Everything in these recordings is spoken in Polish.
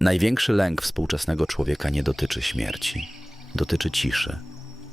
Największy lęk współczesnego człowieka nie dotyczy śmierci, dotyczy ciszy.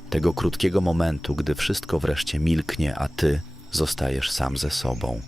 Tego krótkiego momentu, gdy wszystko wreszcie milknie, a ty zostajesz sam ze sobą.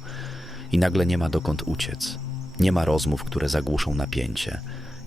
I nagle nie ma dokąd uciec. Nie ma rozmów, które zagłuszą napięcie.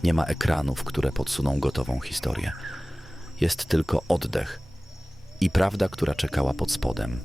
Nie ma ekranów, które podsuną gotową historię. Jest tylko oddech i prawda, która czekała pod spodem.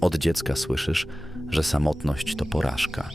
Od dziecka słyszysz, że samotność to porażka.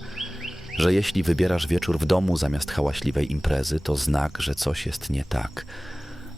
Że jeśli wybierasz wieczór w domu zamiast hałaśliwej imprezy, to znak, że coś jest nie tak.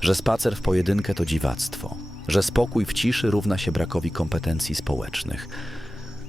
Że spacer w pojedynkę to dziwactwo. Że spokój w ciszy równa się brakowi kompetencji społecznych.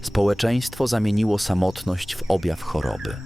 Społeczeństwo zamieniło samotność w objaw choroby.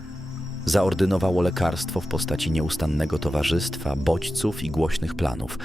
Zaordynowało lekarstwo w postaci nieustannego towarzystwa, bodźców i głośnych planów.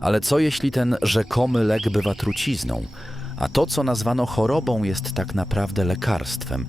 Ale co jeśli ten rzekomy lek bywa trucizną, a to, co nazwano chorobą, jest tak naprawdę lekarstwem?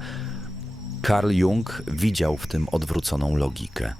Carl Jung widział w tym odwróconą logikę.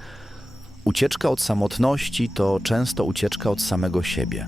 Ucieczka od samotności to często ucieczka od samego siebie,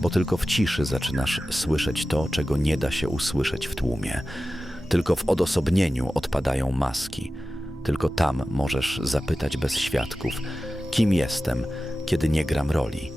bo tylko w ciszy zaczynasz słyszeć to, czego nie da się usłyszeć w tłumie. Tylko w odosobnieniu odpadają maski. Tylko tam możesz zapytać bez świadków, kim jestem, kiedy nie gram roli.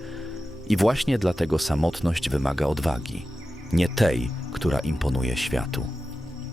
I właśnie dlatego samotność wymaga odwagi. Nie tej, która imponuje światu.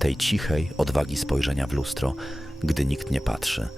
Tej cichej odwagi spojrzenia w lustro, gdy nikt nie patrzy.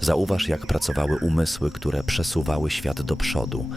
Zauważ, jak pracowały umysły, które przesuwały świat do przodu.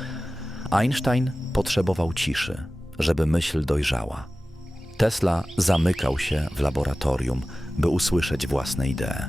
Einstein potrzebował ciszy, żeby myśl dojrzała. Tesla zamykał się w laboratorium, by usłyszeć własne idee.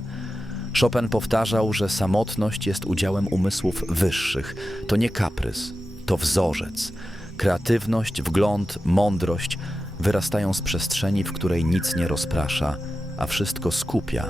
Chopin powtarzał, że samotność jest udziałem umysłów wyższych. To nie kaprys, to wzorzec. Kreatywność, wgląd, mądrość wyrastają z przestrzeni, w której nic nie rozprasza, a wszystko skupia.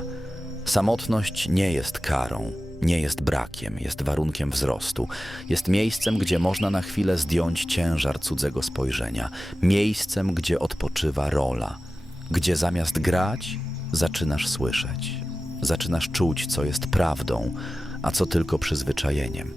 Samotność nie jest karą, nie jest brakiem, jest warunkiem wzrostu. Jest miejscem, gdzie można na chwilę zdjąć ciężar cudzego spojrzenia, miejscem, gdzie odpoczywa rola, gdzie zamiast grać, zaczynasz słyszeć, zaczynasz czuć, co jest prawdą, a co tylko przyzwyczajeniem.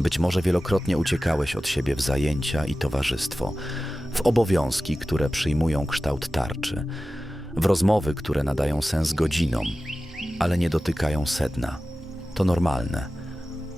Być może wielokrotnie uciekałeś od siebie w zajęcia i towarzystwo, w obowiązki, które przyjmują kształt tarczy, w rozmowy, które nadają sens godzinom, ale nie dotykają sedna. To normalne.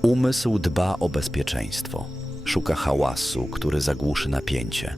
Umysł dba o bezpieczeństwo. Szuka hałasu, który zagłuszy napięcie.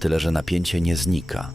Tyle, że napięcie nie znika.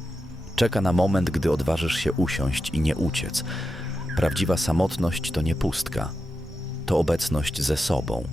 Czeka na moment, gdy odważysz się usiąść i nie uciec. Prawdziwa samotność to nie pustka. To obecność ze sobą.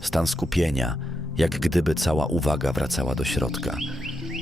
Stan skupienia, jak gdyby cała uwaga wracała do środka.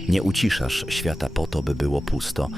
Nie uciszasz świata po to, by było pusto.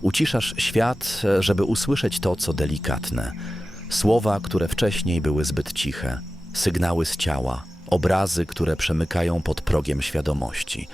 Uciszasz świat, żeby usłyszeć to, co delikatne. Słowa, które wcześniej były zbyt ciche, sygnały z ciała, obrazy, które przemykają pod progiem świadomości.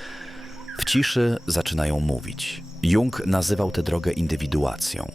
W ciszy zaczynają mówić. Jung nazywał tę drogę indywiduacją.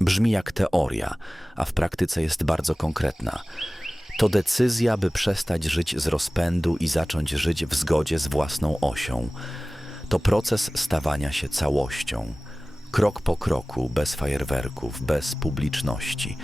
Brzmi jak teoria, a w praktyce jest bardzo konkretna. To decyzja, by przestać żyć z rozpędu i zacząć żyć w zgodzie z własną osią. To proces stawania się całością. Krok po kroku, bez fajerwerków, bez publiczności.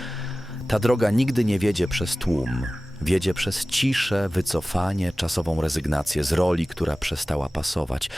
Ta droga nigdy nie wiedzie przez tłum, wiedzie przez ciszę, wycofanie, czasową rezygnację z roli, która przestała pasować.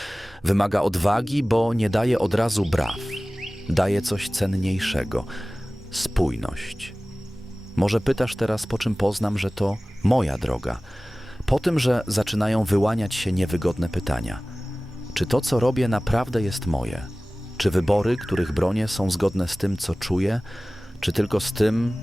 Wymaga odwagi, bo nie daje od razu braw. Daje coś cenniejszego spójność. Może pytasz teraz, po czym poznam, że to moja droga. Po tym, że zaczynają wyłaniać się niewygodne pytania. Czy to, co robię, naprawdę jest moje? Czy wybory, których bronię, są zgodne z tym, co czuję, czy tylko z tym,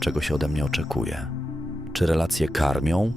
czego się ode mnie oczekuje? Czy relacje karmią,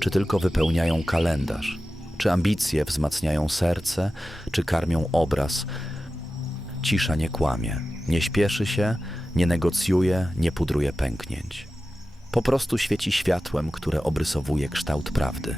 czy tylko wypełniają kalendarz? Czy ambicje wzmacniają serce, czy karmią obraz? Cisza nie kłamie, nie śpieszy się, nie negocjuje, nie pudruje pęknięć. Po prostu świeci światłem, które obrysowuje kształt prawdy.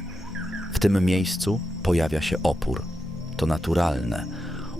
W tym miejscu pojawia się opór. To naturalne.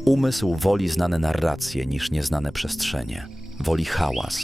Umysł woli znane narracje niż nieznane przestrzenie. Woli hałas,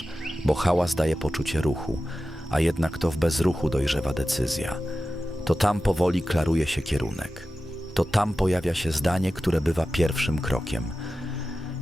bo hałas daje poczucie ruchu, a jednak to w bezruchu dojrzewa decyzja. To tam powoli klaruje się kierunek. To tam pojawia się zdanie, które bywa pierwszym krokiem.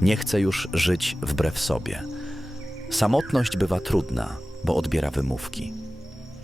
Nie chcę już żyć wbrew sobie. Samotność bywa trudna, bo odbiera wymówki.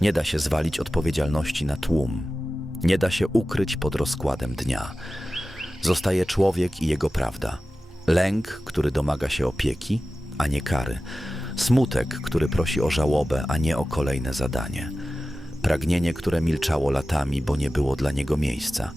Nie da się zwalić odpowiedzialności na tłum. Nie da się ukryć pod rozkładem dnia. Zostaje człowiek i jego prawda. Lęk, który domaga się opieki, a nie kary. Smutek, który prosi o żałobę, a nie o kolejne zadanie. pragnienie, które milczało latami, bo nie było dla niego miejsca.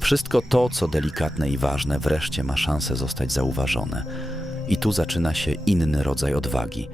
Wszystko to, co delikatne i ważne, wreszcie ma szansę zostać zauważone. I tu zaczyna się inny rodzaj odwagi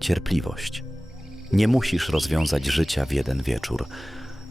cierpliwość. Nie musisz rozwiązać życia w jeden wieczór.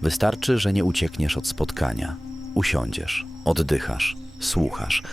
Wystarczy, że nie uciekniesz od spotkania. Usiądziesz, oddychasz, słuchasz,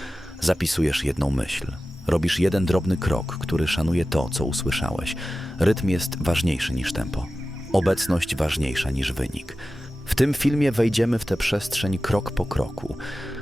zapisujesz jedną myśl. Robisz jeden drobny krok, który szanuje to, co usłyszałeś. Rytm jest ważniejszy niż tempo. Obecność ważniejsza niż wynik. W tym filmie wejdziemy w tę przestrzeń krok po kroku.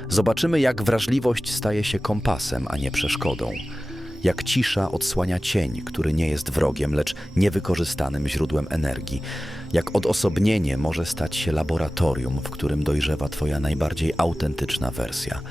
Zobaczymy, jak wrażliwość staje się kompasem, a nie przeszkodą. Jak cisza odsłania cień, który nie jest wrogiem, lecz niewykorzystanym źródłem energii. Jak odosobnienie może stać się laboratorium, w którym dojrzewa Twoja najbardziej autentyczna wersja.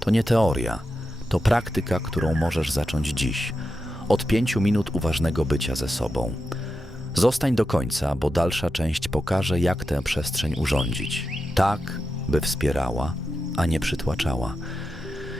To nie teoria, to praktyka, którą możesz zacząć dziś. Od pięciu minut uważnego bycia ze sobą. Zostań do końca, bo dalsza część pokaże, jak tę przestrzeń urządzić. Tak, by wspierała, a nie przytłaczała.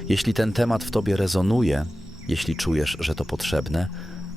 Jeśli ten temat w Tobie rezonuje, jeśli czujesz, że to potrzebne,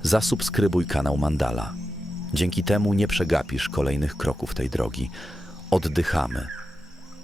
zasubskrybuj kanał Mandala. Dzięki temu nie przegapisz kolejnych kroków tej drogi. Oddychamy.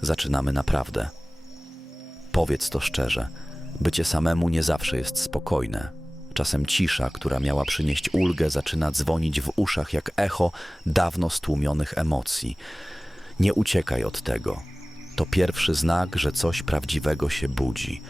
Zaczynamy naprawdę. Powiedz to szczerze. Bycie samemu nie zawsze jest spokojne. Czasem cisza, która miała przynieść ulgę, zaczyna dzwonić w uszach jak echo dawno stłumionych emocji. Nie uciekaj od tego. To pierwszy znak, że coś prawdziwego się budzi.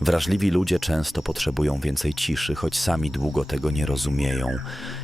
Wrażliwi ludzie często potrzebują więcej ciszy, choć sami długo tego nie rozumieją.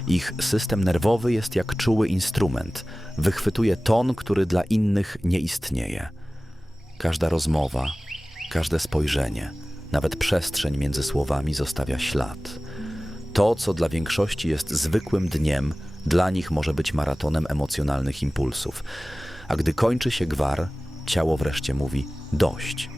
Ich system nerwowy jest jak czuły instrument. Wychwytuje ton, który dla innych nie istnieje. Każda rozmowa, każde spojrzenie, nawet przestrzeń między słowami zostawia ślad. To, co dla większości jest zwykłym dniem, dla nich może być maratonem emocjonalnych impulsów. A gdy kończy się gwar, ciało wreszcie mówi dość.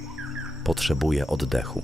Potrzebuje oddechu.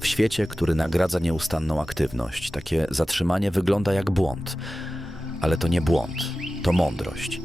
W świecie, który nagradza nieustanną aktywność, takie zatrzymanie wygląda jak błąd. Ale to nie błąd, to mądrość.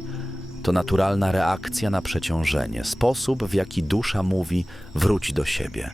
To naturalna reakcja na przeciążenie, sposób, w jaki dusza mówi: wróć do siebie.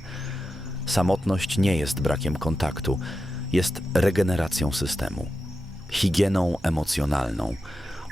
Samotność nie jest brakiem kontaktu, jest regeneracją systemu, higieną emocjonalną,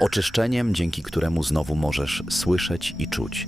oczyszczeniem, dzięki któremu znowu możesz słyszeć i czuć.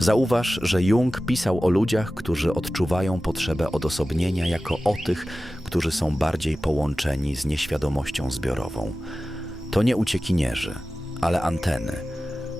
Zauważ, że Jung pisał o ludziach, którzy odczuwają potrzebę odosobnienia jako o tych, którzy są bardziej połączeni z nieświadomością zbiorową. To nie uciekinierzy, ale anteny.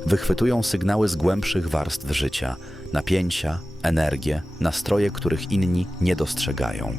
Wychwytują sygnały z głębszych warstw życia, napięcia, energię, nastroje, których inni nie dostrzegają.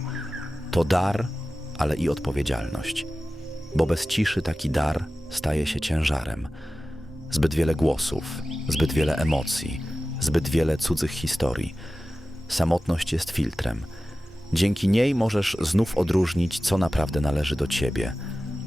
To dar, ale i odpowiedzialność. Bo bez ciszy taki dar staje się ciężarem. Zbyt wiele głosów, zbyt wiele emocji, zbyt wiele cudzych historii. Samotność jest filtrem. Dzięki niej możesz znów odróżnić, co naprawdę należy do ciebie,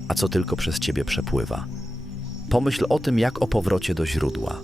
a co tylko przez ciebie przepływa. Pomyśl o tym, jak o powrocie do źródła.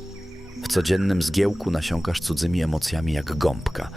W codziennym zgiełku nasiąkasz cudzymi emocjami jak gąbka.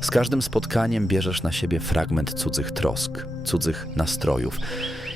Z każdym spotkaniem bierzesz na siebie fragment cudzych trosk, cudzych nastrojów.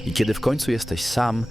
I kiedy w końcu jesteś sam,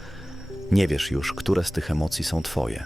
nie wiesz już, które z tych emocji są twoje.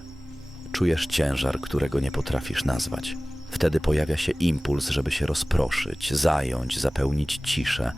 Czujesz ciężar, którego nie potrafisz nazwać. Wtedy pojawia się impuls, żeby się rozproszyć, zająć, zapełnić ciszę,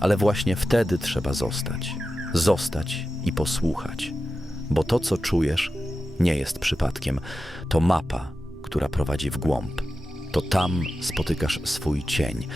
ale właśnie wtedy trzeba zostać. Zostać i posłuchać, bo to, co czujesz, nie jest przypadkiem. To mapa, która prowadzi w głąb. To tam spotykasz swój cień.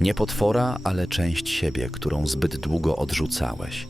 Nie potwora, ale część siebie, którą zbyt długo odrzucałeś.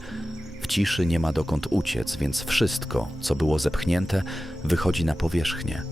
Ciszy nie ma dokąd uciec, więc wszystko, co było zepchnięte, wychodzi na powierzchnię.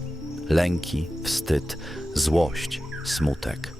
Lęki, wstyd, złość, smutek.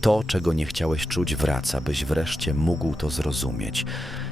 To, czego nie chciałeś czuć, wraca, byś wreszcie mógł to zrozumieć.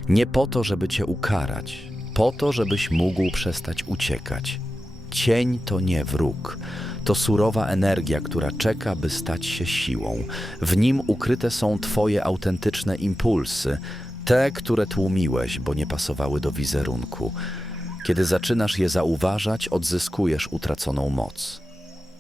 Nie po to, żeby cię ukarać, po to, żebyś mógł przestać uciekać. Cień to nie wróg. To surowa energia, która czeka, by stać się siłą. W nim ukryte są Twoje autentyczne impulsy, te, które tłumiłeś, bo nie pasowały do wizerunku. Kiedy zaczynasz je zauważać, odzyskujesz utraconą moc.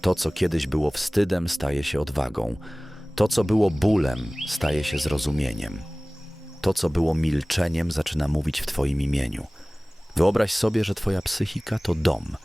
To, co kiedyś było wstydem, staje się odwagą. To, co było bólem, staje się zrozumieniem. To, co było milczeniem, zaczyna mówić w Twoim imieniu. Wyobraź sobie, że Twoja psychika to dom.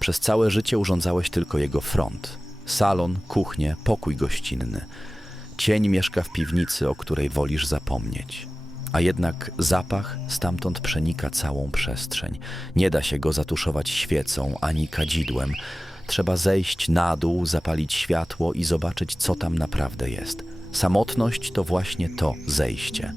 Przez całe życie urządzałeś tylko jego front. Salon, kuchnię, pokój gościnny. Cień mieszka w piwnicy, o której wolisz zapomnieć. A jednak zapach stamtąd przenika całą przestrzeń. Nie da się go zatuszować świecą ani kadzidłem. Trzeba zejść na dół, zapalić światło i zobaczyć, co tam naprawdę jest. Samotność to właśnie to zejście.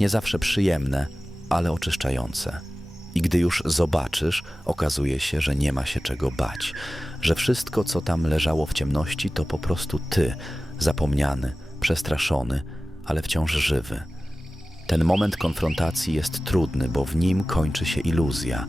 Nie zawsze przyjemne, ale oczyszczające. I gdy już zobaczysz, okazuje się, że nie ma się czego bać, że wszystko, co tam leżało w ciemności, to po prostu ty, zapomniany, przestraszony, ale wciąż żywy. Ten moment konfrontacji jest trudny, bo w nim kończy się iluzja.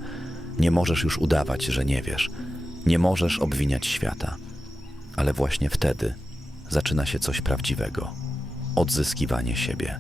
Nie możesz już udawać, że nie wiesz. Nie możesz obwiniać świata. Ale właśnie wtedy zaczyna się coś prawdziwego odzyskiwanie siebie.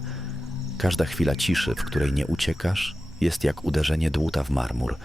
Każda chwila ciszy, w której nie uciekasz, jest jak uderzenie dłuta w marmur.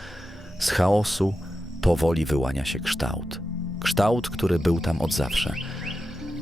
Z chaosu powoli wyłania się kształt. Kształt, który był tam od zawsze.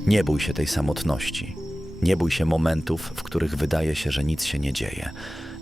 Nie bój się tej samotności. Nie bój się momentów, w których wydaje się, że nic się nie dzieje.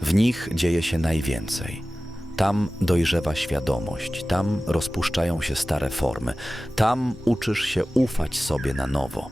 W nich dzieje się najwięcej. Tam dojrzewa świadomość, tam rozpuszczają się stare formy, tam uczysz się ufać sobie na nowo.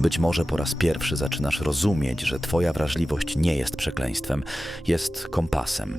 Być może po raz pierwszy zaczynasz rozumieć, że Twoja wrażliwość nie jest przekleństwem, jest kompasem.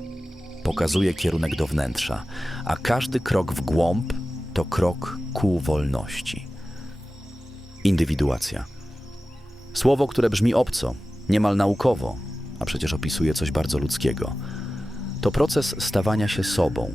Pokazuje kierunek do wnętrza, a każdy krok w głąb to krok ku wolności. Indywiduacja. Słowo, które brzmi obco, niemal naukowo, a przecież opisuje coś bardzo ludzkiego. To proces stawania się sobą,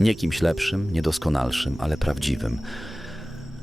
nie kimś lepszym, niedoskonalszym, ale prawdziwym.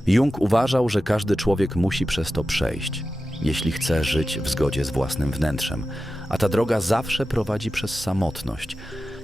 Jung uważał, że każdy człowiek musi przez to przejść, jeśli chce żyć w zgodzie z własnym wnętrzem, a ta droga zawsze prowadzi przez samotność.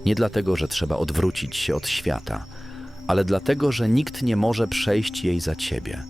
Nie dlatego, że trzeba odwrócić się od świata, ale dlatego, że nikt nie może przejść jej za ciebie.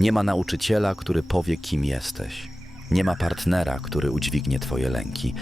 Nie ma nauczyciela, który powie, kim jesteś. Nie ma partnera, który udźwignie twoje lęki.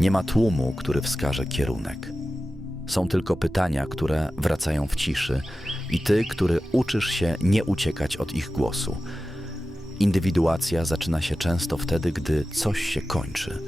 Nie ma tłumu, który wskaże kierunek. Są tylko pytania, które wracają w ciszy, i ty, który uczysz się nie uciekać od ich głosu. Indywiduacja zaczyna się często wtedy, gdy coś się kończy.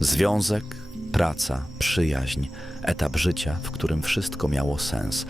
Związek, praca, przyjaźń, etap życia, w którym wszystko miało sens,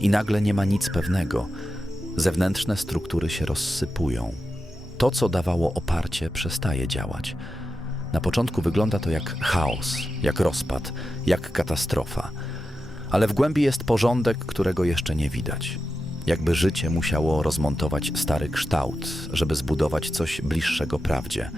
i nagle nie ma nic pewnego. Zewnętrzne struktury się rozsypują. To, co dawało oparcie, przestaje działać. Na początku wygląda to jak chaos, jak rozpad, jak katastrofa ale w głębi jest porządek, którego jeszcze nie widać. Jakby życie musiało rozmontować stary kształt, żeby zbudować coś bliższego prawdzie.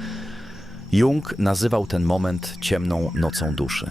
Jung nazywał ten moment ciemną nocą duszy.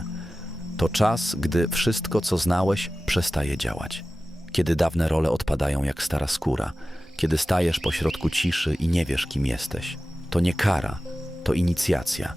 To czas, gdy wszystko, co znałeś, przestaje działać. Kiedy dawne role odpadają jak stara skóra, kiedy stajesz pośrodku ciszy i nie wiesz, kim jesteś. To nie kara, to inicjacja.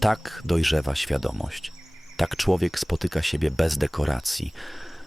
Tak dojrzewa świadomość. Tak człowiek spotyka siebie bez dekoracji.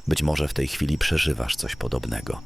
Być może w tej chwili przeżywasz coś podobnego.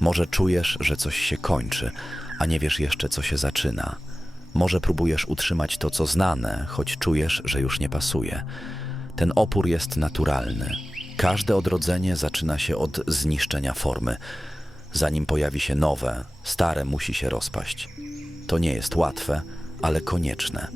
Może czujesz, że coś się kończy, a nie wiesz jeszcze, co się zaczyna. Może próbujesz utrzymać to, co znane, choć czujesz, że już nie pasuje. Ten opór jest naturalny. Każde odrodzenie zaczyna się od zniszczenia formy. Zanim pojawi się nowe, stare musi się rozpaść. To nie jest łatwe, ale konieczne.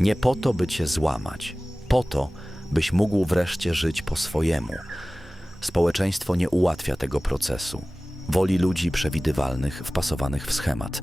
Nie po to, by cię złamać, po to, byś mógł wreszcie żyć po swojemu. Społeczeństwo nie ułatwia tego procesu. Woli ludzi przewidywalnych, wpasowanych w schemat.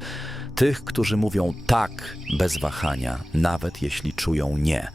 Tych, którzy mówią tak bez wahania, nawet jeśli czują nie.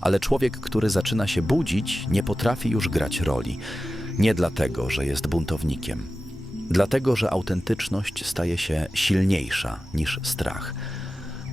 Ale człowiek, który zaczyna się budzić, nie potrafi już grać roli. Nie dlatego, że jest buntownikiem. Dlatego, że autentyczność staje się silniejsza niż strach.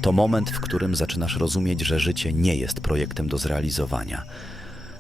To moment, w którym zaczynasz rozumieć, że życie nie jest projektem do zrealizowania,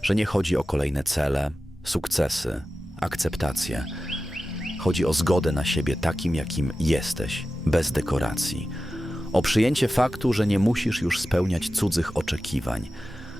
że nie chodzi o kolejne cele, sukcesy, akceptację. Chodzi o zgodę na siebie takim, jakim jesteś, bez dekoracji. O przyjęcie faktu, że nie musisz już spełniać cudzych oczekiwań,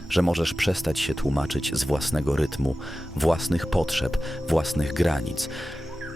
że możesz przestać się tłumaczyć z własnego rytmu, własnych potrzeb, własnych granic.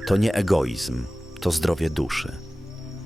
To nie egoizm, to zdrowie duszy.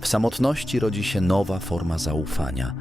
W samotności rodzi się nowa forma zaufania,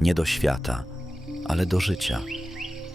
nie do świata, ale do życia.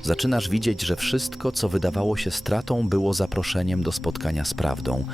Zaczynasz widzieć, że wszystko, co wydawało się stratą, było zaproszeniem do spotkania z prawdą,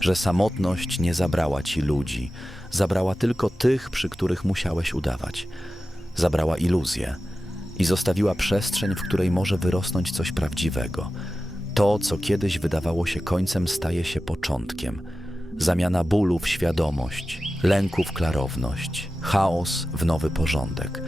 że samotność nie zabrała ci ludzi, zabrała tylko tych, przy których musiałeś udawać. Zabrała iluzję i zostawiła przestrzeń, w której może wyrosnąć coś prawdziwego. To, co kiedyś wydawało się końcem, staje się początkiem. Zamiana bólu w świadomość, lęku w klarowność, chaos w nowy porządek.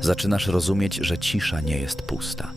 Zaczynasz rozumieć, że cisza nie jest pusta.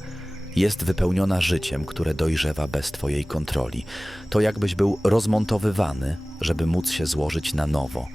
Jest wypełniona życiem, które dojrzewa bez Twojej kontroli. To jakbyś był rozmontowywany, żeby móc się złożyć na nowo.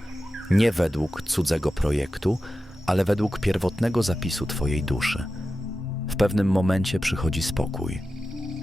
Nie według cudzego projektu, ale według pierwotnego zapisu Twojej duszy. W pewnym momencie przychodzi spokój.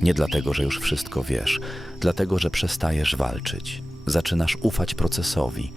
Nie dlatego, że już wszystko wiesz, dlatego, że przestajesz walczyć. Zaczynasz ufać procesowi.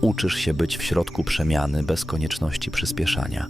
Uczysz się być w środku przemiany bez konieczności przyspieszania.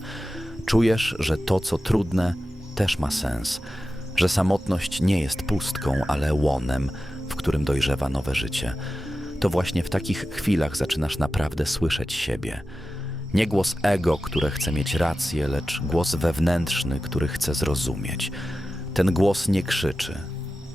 Czujesz, że to, co trudne, też ma sens, że samotność nie jest pustką, ale łonem, w którym dojrzewa nowe życie. To właśnie w takich chwilach zaczynasz naprawdę słyszeć siebie. Nie głos ego, które chce mieć rację, lecz głos wewnętrzny, który chce zrozumieć. Ten głos nie krzyczy.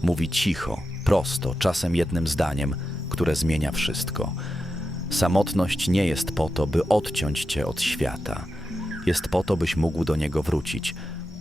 Mówi cicho, prosto, czasem jednym zdaniem, które zmienia wszystko. Samotność nie jest po to, by odciąć cię od świata. Jest po to, byś mógł do niego wrócić.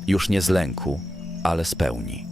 Już nie z lęku, ale z pełni.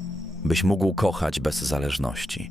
Byś mógł kochać bez zależności.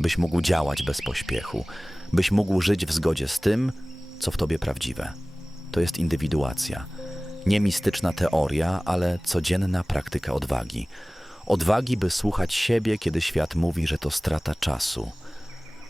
Byś mógł działać bez pośpiechu. Byś mógł żyć w zgodzie z tym, co w tobie prawdziwe. To jest indywiduacja. Nie mistyczna teoria, ale codzienna praktyka odwagi. Odwagi, by słuchać siebie, kiedy świat mówi, że to strata czasu.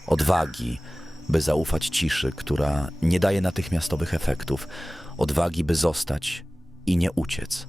Odwagi, by zaufać ciszy, która nie daje natychmiastowych efektów. Odwagi, by zostać i nie uciec.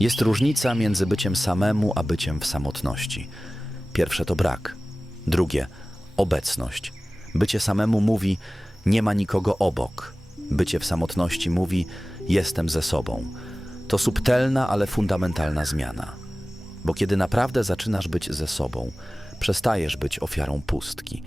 Jest różnica między byciem samemu a byciem w samotności. Pierwsze to brak, drugie obecność. Bycie samemu mówi: Nie ma nikogo obok. Bycie w samotności mówi: Jestem ze sobą. To subtelna, ale fundamentalna zmiana. Bo kiedy naprawdę zaczynasz być ze sobą, przestajesz być ofiarą pustki.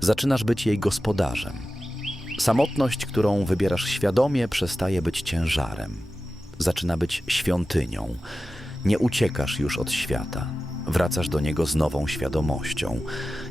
Zaczynasz być jej gospodarzem. Samotność, którą wybierasz świadomie, przestaje być ciężarem. Zaczyna być świątynią. Nie uciekasz już od świata. Wracasz do niego z nową świadomością.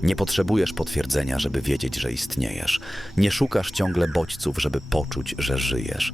Nie potrzebujesz potwierdzenia, żeby wiedzieć, że istniejesz. Nie szukasz ciągle bodźców, żeby poczuć, że żyjesz.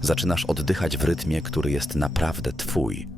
Zaczynasz oddychać w rytmie, który jest naprawdę twój.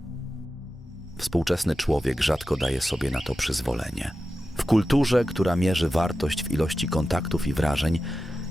Współczesny człowiek rzadko daje sobie na to przyzwolenie. W kulturze, która mierzy wartość w ilości kontaktów i wrażeń,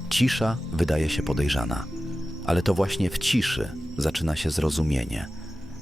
cisza wydaje się podejrzana. Ale to właśnie w ciszy zaczyna się zrozumienie.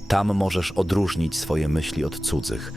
Tam możesz odróżnić swoje myśli od cudzych.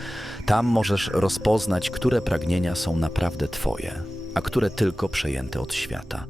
Tam możesz rozpoznać, które pragnienia są naprawdę Twoje, a które tylko przejęte od świata.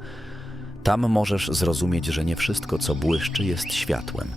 Tam możesz zrozumieć, że nie wszystko, co błyszczy, jest światłem.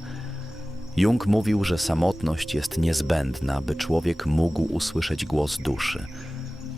Jung mówił, że samotność jest niezbędna, by człowiek mógł usłyszeć głos duszy,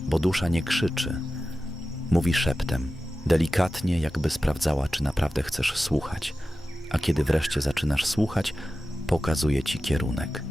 bo dusza nie krzyczy, mówi szeptem, delikatnie, jakby sprawdzała, czy naprawdę chcesz słuchać. A kiedy wreszcie zaczynasz słuchać, pokazuje ci kierunek.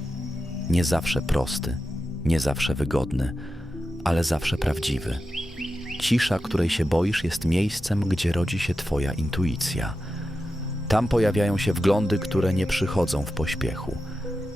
Nie zawsze prosty, nie zawsze wygodny, ale zawsze prawdziwy. Cisza, której się boisz, jest miejscem, gdzie rodzi się Twoja intuicja. Tam pojawiają się wglądy, które nie przychodzą w pośpiechu.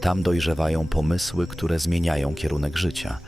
Tam dojrzewają pomysły, które zmieniają kierunek życia.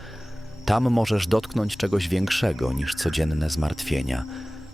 Tam możesz dotknąć czegoś większego niż codzienne zmartwienia.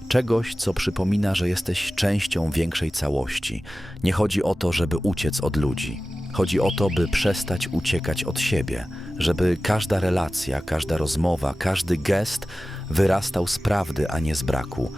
Czegoś, co przypomina, że jesteś częścią większej całości. Nie chodzi o to, żeby uciec od ludzi. Chodzi o to, by przestać uciekać od siebie, żeby każda relacja, każda rozmowa, każdy gest wyrastał z prawdy, a nie z braku,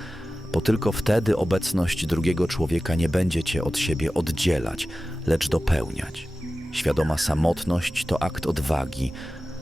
bo tylko wtedy obecność drugiego człowieka nie będzie cię od siebie oddzielać, lecz dopełniać. Świadoma samotność to akt odwagi,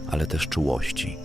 ale też czułości.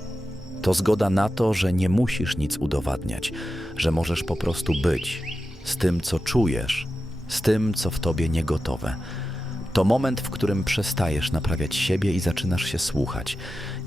To zgoda na to, że nie musisz nic udowadniać, że możesz po prostu być z tym, co czujesz, z tym, co w tobie niegotowe. To moment, w którym przestajesz naprawiać siebie i zaczynasz się słuchać.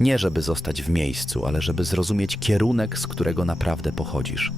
Nie żeby zostać w miejscu, ale żeby zrozumieć kierunek, z którego naprawdę pochodzisz.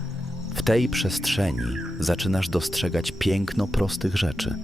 W tej przestrzeni zaczynasz dostrzegać piękno prostych rzeczy.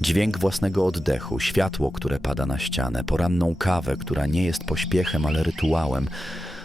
Dźwięk własnego oddechu, światło, które pada na ścianę, poranną kawę, która nie jest pośpiechem, ale rytuałem.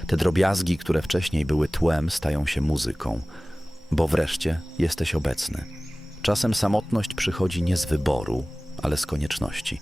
Te drobiazgi, które wcześniej były tłem, stają się muzyką, bo wreszcie jesteś obecny. Czasem samotność przychodzi nie z wyboru, ale z konieczności.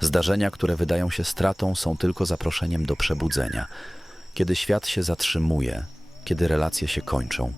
Zdarzenia, które wydają się stratą, są tylko zaproszeniem do przebudzenia. Kiedy świat się zatrzymuje, kiedy relacje się kończą,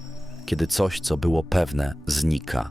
kiedy coś, co było pewne, znika,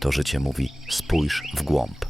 to życie mówi: spójrz w głąb.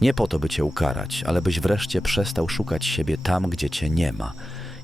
Nie po to, by cię ukarać, ale byś wreszcie przestał szukać siebie tam, gdzie cię nie ma.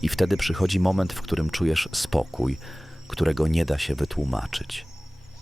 I wtedy przychodzi moment, w którym czujesz spokój, którego nie da się wytłumaczyć.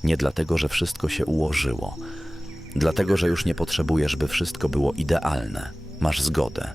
Nie dlatego, że wszystko się ułożyło, dlatego, że już nie potrzebujesz, by wszystko było idealne. Masz zgodę.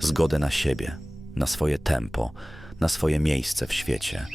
zgodę na siebie, na swoje tempo, na swoje miejsce w świecie.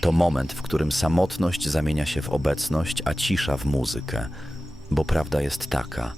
To moment, w którym samotność zamienia się w obecność, a cisza w muzykę. Bo prawda jest taka: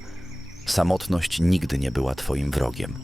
samotność nigdy nie była Twoim wrogiem.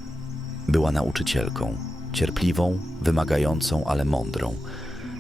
Była nauczycielką, cierpliwą, wymagającą, ale mądrą.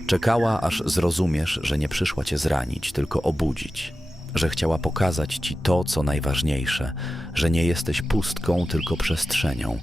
Czekała, aż zrozumiesz, że nie przyszła Cię zranić, tylko obudzić, że chciała pokazać Ci to, co najważniejsze, że nie jesteś pustką, tylko przestrzenią,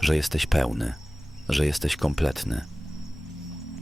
że jesteś pełny, że jesteś kompletny.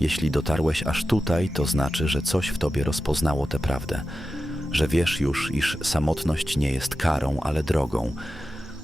Jeśli dotarłeś aż tutaj, to znaczy, że coś w tobie rozpoznało tę prawdę, że wiesz już, iż samotność nie jest karą, ale drogą,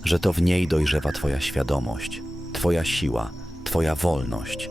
że to w niej dojrzewa Twoja świadomość, Twoja siła, Twoja wolność.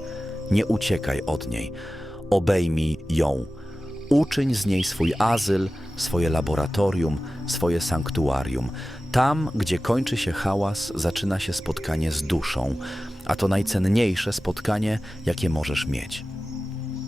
Nie uciekaj od niej, obejmij ją. Uczyń z niej swój azyl, swoje laboratorium, swoje sanktuarium. Tam, gdzie kończy się hałas, zaczyna się spotkanie z duszą, a to najcenniejsze spotkanie, jakie możesz mieć.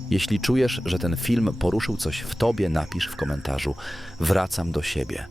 Jeśli czujesz, że ten film poruszył coś w tobie, napisz w komentarzu: Wracam do siebie.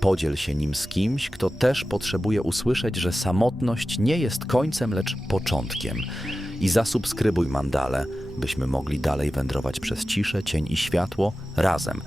Podziel się nim z kimś, kto też potrzebuje usłyszeć, że samotność nie jest końcem, lecz początkiem. I zasubskrybuj mandale, byśmy mogli dalej wędrować przez ciszę, cień i światło razem.